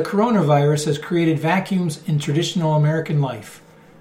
The coronavirus has created vacuums in traditional American life.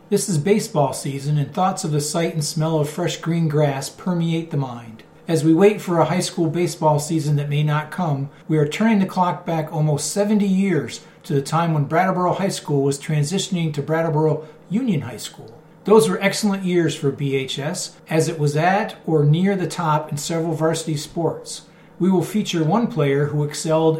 This is baseball season, and thoughts of the sight and smell of fresh green grass permeate the mind. As we wait for a high school baseball season that may not come, we are turning the clock back almost 70 years to the time when Brattleboro High School was transitioning to Brattleboro Union High School. Those were excellent years for BHS, as it was at or near the top in several varsity sports. We will feature one player who excelled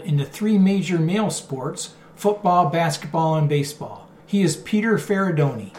in the three major male sports football, basketball, and baseball. He is Peter Faridoni.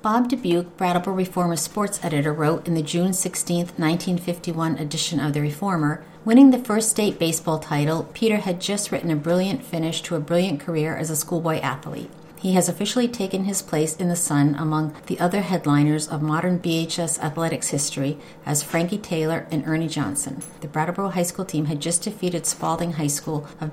Bob Dubuque, Brattleboro Reformer sports editor, wrote in the June 16, 1951 edition of The Reformer Winning the first state baseball title, Peter had just written a brilliant finish to a brilliant career as a schoolboy athlete. He has officially taken his place in the sun among the other headliners of modern BHS athletics history as Frankie Taylor and Ernie Johnson. The Brattleboro High School team had just defeated Spaulding High School of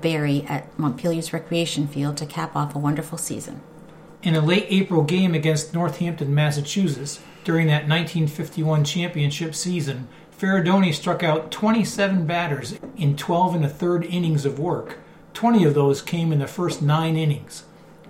Barre at Montpelier's recreation field to cap off a wonderful season. In a late April game against Northampton, Massachusetts, during that 1951 championship season, Faridoni struck out 27 batters in 12 and a third innings of work. 20 of those came in the first nine innings.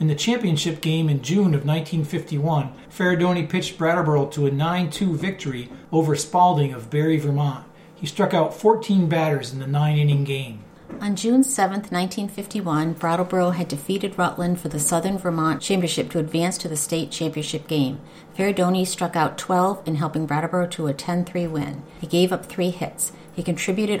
In the championship game in June of 1951, Faridoni pitched Brattleboro to a 9 2 victory over Spaulding of Barre, Vermont. He struck out 14 batters in the nine inning game. On June 7, 1951, Brattleboro had defeated Rutland for the Southern Vermont Championship to advance to the state championship game. Faridoni struck out 12 in helping Brattleboro to a 10 3 win. He gave up three hits. He contributed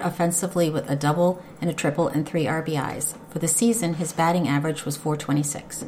offensively with a double and a triple and three RBIs. For the season, his batting average was 426.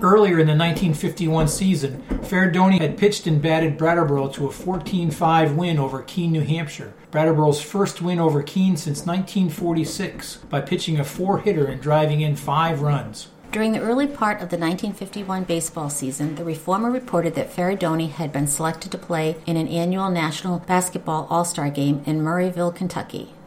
Earlier in the 1951 season, Faridoni had pitched and batted Brattleboro to a 14 5 win over Keene, New Hampshire. Brattleboro's first win over Keene since 1946 by pitching a four hitter and driving in five runs. During the early part of the 1951 baseball season, the Reformer reported that Faridoni had been selected to play in an annual National Basketball All Star game in Murrayville, Kentucky.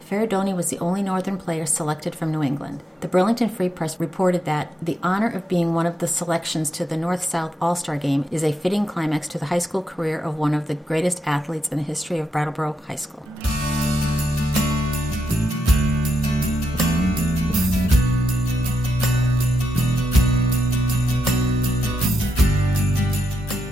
Faridoni was the only Northern player selected from New England. The Burlington Free Press reported that the honor of being one of the selections to the North South All Star Game is a fitting climax to the high school career of one of the greatest athletes in the history of Brattleboro High School.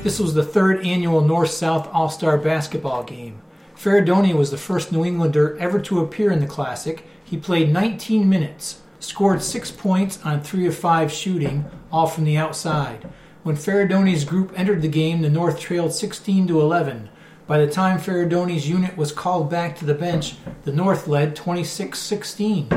This was the third annual North South All Star basketball game. Faridoni was the first New Englander ever to appear in the Classic. He played 19 minutes, scored six points on three of five shooting, all from the outside. When Faridoni's group entered the game, the North trailed 16 to 11. By the time Faridoni's unit was called back to the bench, the North led 26 16.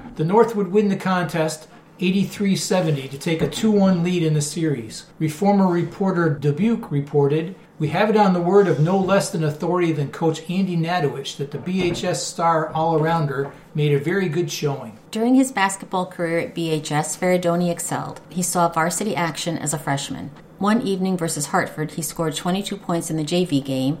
The North would win the contest 83 70 to take a 2 1 lead in the series. Reformer reporter Dubuque reported we have it on the word of no less than authority than Coach Andy Natowich that the BHS star all arounder made a very good showing. During his basketball career at BHS, Faridoni excelled. He saw varsity action as a freshman. One evening versus Hartford, he scored 22 points in the JV game.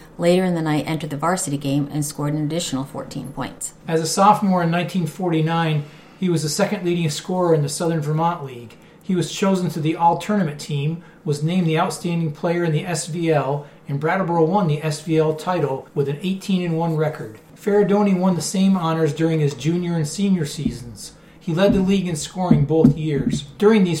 Later in the night, entered the varsity game and scored an additional 14 points. As a sophomore in 1949, he was the second leading scorer in the Southern Vermont League. He was chosen to the All Tournament team, was named the outstanding player in the SVL, and Brattleboro won the SVL title with an 18 1 record. Faridoni won the same honors during his junior and senior seasons. He led the league in scoring both years. During these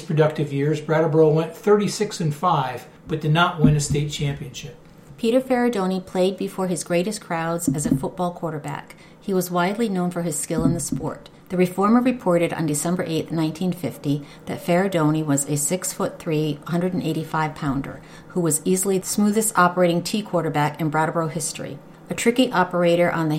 productive years, Brattleboro went 36 and 5, but did not win a state championship. Peter Faridoni played before his greatest crowds as a football quarterback. He was widely known for his skill in the sport. The Reformer reported on December 8, 1950, that Faridoni was a 6 foot 3, 185 pounder who was easily the smoothest operating T quarterback in Brattleboro history. A tricky operator on the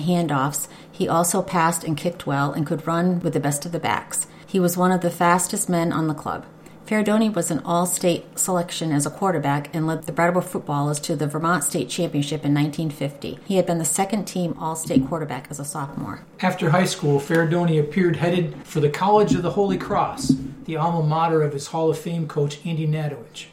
handoffs, he also passed and kicked well and could run with the best of the backs. He was one of the fastest men on the club. Faridoni was an all state selection as a quarterback and led the Brattleboro footballers to the Vermont State Championship in 1950. He had been the second team all state quarterback as a sophomore. After high school, Faridoni appeared headed for the College of the Holy Cross, the alma mater of his Hall of Fame coach Andy Natowich.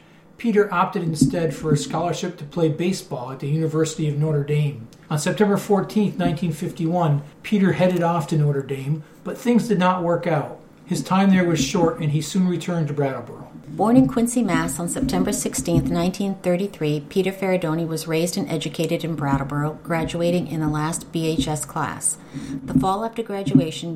Peter opted instead for a scholarship to play baseball at the University of Notre Dame. On September 14, 1951, Peter headed off to Notre Dame, but things did not work out. His time there was short, and he soon returned to Brattleboro. Born in Quincy, Mass. on September 16, 1933, Peter Faridoni was raised and educated in Brattleboro, graduating in the last BHS class. The fall after graduation,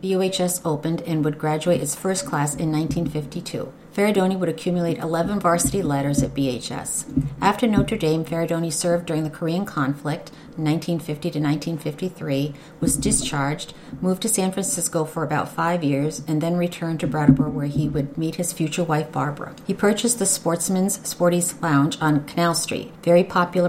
BOHS opened and would graduate its first class in 1952. Faridoni would accumulate 11 varsity letters at BHS. After Notre Dame, Faridoni served during the Korean conflict, 1950 to 1953, was discharged, moved to San Francisco for about five years, and then returned to Brattleboro where he would meet his future wife Barbara. He purchased the Sportsman's Sporties Lounge on Canal Street, very popular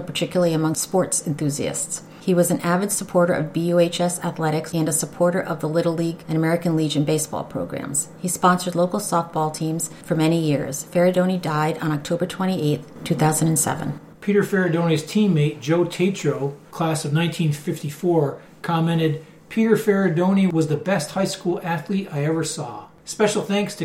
particularly among sports enthusiasts. He was an avid supporter of BUHS athletics and a supporter of the Little League and American Legion baseball programs. He sponsored local softball teams for many years. Faridoni died on October 28, 2007. Peter Faridoni's teammate Joe Tatro, class of 1954, commented, Peter Faridoni was the best high school athlete I ever saw. Special thanks to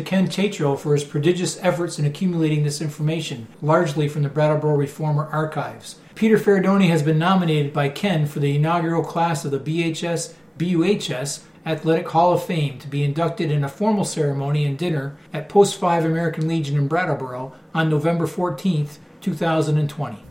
Ken Tatro for his prodigious efforts in accumulating this information, largely from the Brattleboro Reformer archives. Peter Faridoni has been nominated by Ken for the inaugural class of the BHS BUHS Athletic Hall of Fame to be inducted in a formal ceremony and dinner at Post 5 American Legion in Brattleboro on November 14, 2020.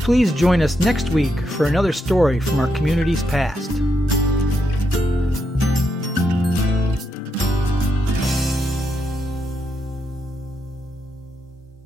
Please join us next week for another story from our community's past.